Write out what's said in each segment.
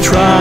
try.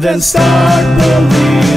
then start believing.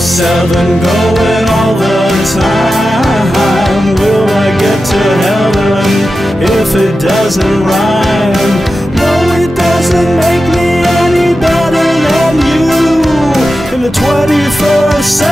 seven going all the time. Will I get to heaven if it doesn't rhyme? No, it doesn't make me any better than you in the 21st century.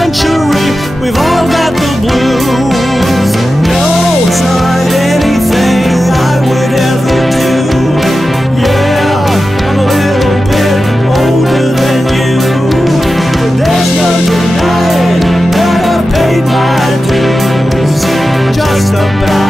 About.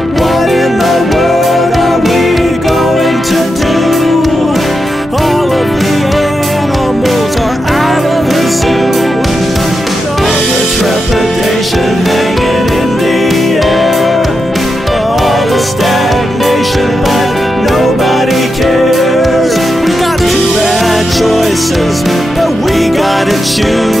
solution, but nobody cares. We got two bad choices, but we gotta choose.